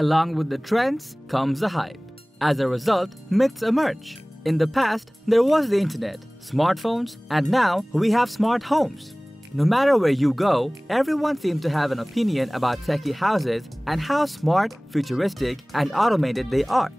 Along with the trends comes the hype. As a result, myths emerge. In the past, there was the internet, smartphones, and now we have smart homes. No matter where you go, everyone seems to have an opinion about techie houses and how smart, futuristic, and automated they are.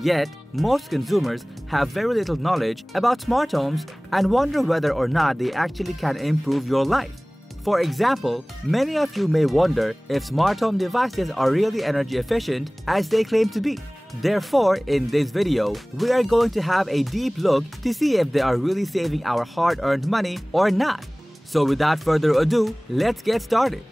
Yet, most consumers have very little knowledge about smart homes and wonder whether or not they actually can improve your life. For example, many of you may wonder if smart home devices are really energy efficient as they claim to be. Therefore, in this video, we are going to have a deep look to see if they are really saving our hard-earned money or not. So without further ado, let's get started.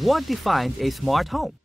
What defines a smart home?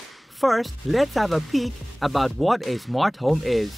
First, let's have a peek about what a smart home is.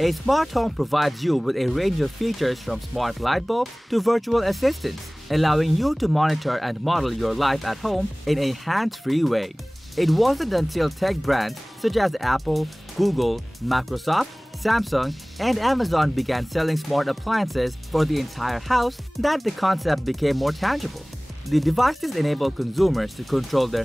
A smart home provides you with a range of features from smart light bulbs to virtual assistants, allowing you to monitor and model your life at home in a hands-free way. It wasn't until tech brands such as Apple, Google, Microsoft, Samsung, and Amazon began selling smart appliances for the entire house that the concept became more tangible. The devices enable consumers to control their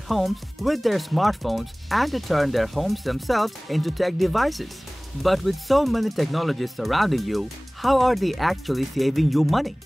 homes with their smartphones and to turn their homes themselves into tech devices. But with so many technologies surrounding you, how are they actually saving you money?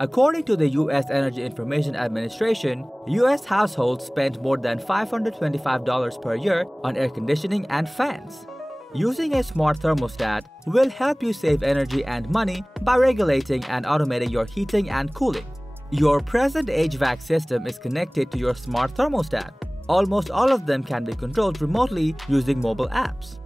According to the US Energy Information Administration, US households spend more than $525 per year on air conditioning and fans. Using a smart thermostat will help you save energy and money by regulating and automating your heating and cooling. Your present HVAC system is connected to your smart thermostat. Almost all of them can be controlled remotely using mobile apps.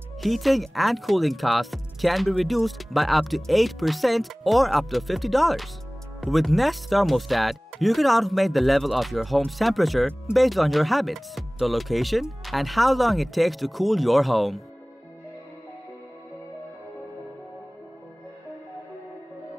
Heating and cooling costs can be reduced by up to 8% or up to $50. With Nest Thermostat, you can automate the level of your home's temperature based on your habits, the location, and how long it takes to cool your home.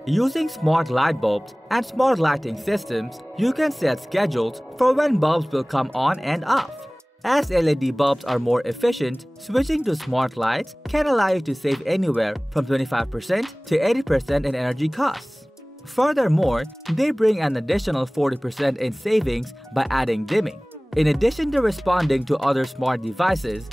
Using smart light bulbs and smart lighting systems, you can set schedules for when bulbs will come on and off. As LED bulbs are more efficient, switching to smart lights can allow you to save anywhere from 25% to 80% in energy costs. Furthermore, they bring an additional 40% in savings by adding dimming. In addition to responding to other smart devices,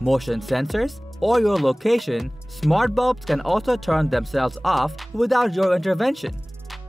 motion sensors, or your location, smart bulbs can also turn themselves off without your intervention.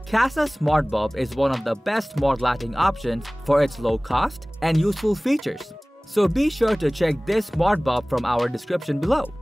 Kasa Smart Bulb is one of the best smart lighting options for its low cost and useful features. So be sure to check this smart bulb from our description below.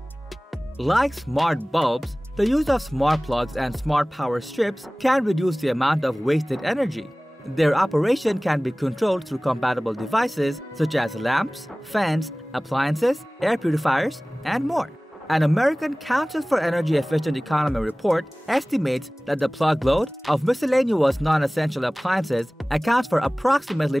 Like smart bulbs, the use of smart plugs and smart power strips can reduce the amount of wasted energy. Their operation can be controlled through compatible devices such as lamps, fans, appliances, air purifiers, and more. An American Council for Energy Efficient Economy report estimates that the plug load of miscellaneous non-essential appliances accounts for approximately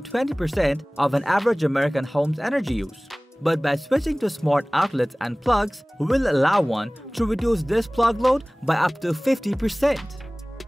20% of an average American home's energy use but by switching to smart outlets and plugs will allow one to reduce this plug load by up to 50%.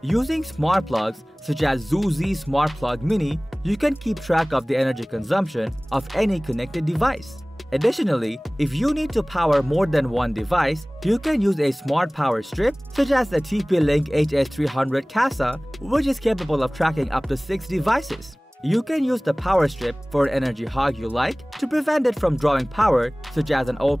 Using smart plugs such as ZooZ Smart Plug Mini, you can keep track of the energy consumption of any connected device. Additionally, if you need to power more than one device, you can use a smart power strip such as the TP-Link HS300 Kasa, which is capable of tracking up to 6 devices. You can use the power strip for an energy hog you like to prevent it from drawing power such as an old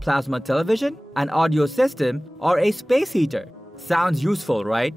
plasma television, an audio system, or a space heater. Sounds useful, right?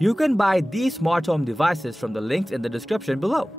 You can buy these smart home devices from the links in the description below.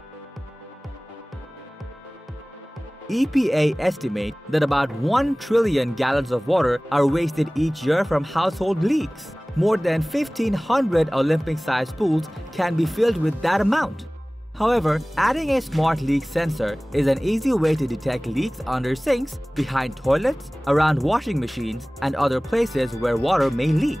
EPA estimate that about 1 trillion gallons of water are wasted each year from household leaks more than 1500 Olympic-sized pools can be filled with that amount. However, adding a smart leak sensor is an easy way to detect leaks under sinks, behind toilets, around washing machines, and other places where water may leak.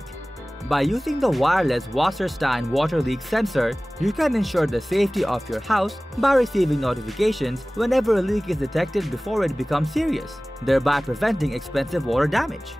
By using the wireless Wasserstein water leak sensor, you can ensure the safety of your house by receiving notifications whenever a leak is detected before it becomes serious, thereby preventing expensive water damage.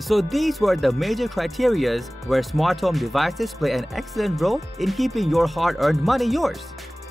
So these were the major criterias where smart home devices play an excellent role in keeping your hard-earned money yours.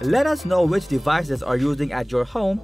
Let us know which devices are using at your home.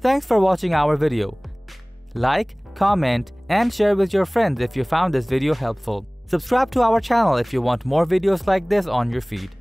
Thanks for watching our video. Like, comment, and share with your friends if you found this video helpful. Subscribe to our channel if you want more videos like this on your feed.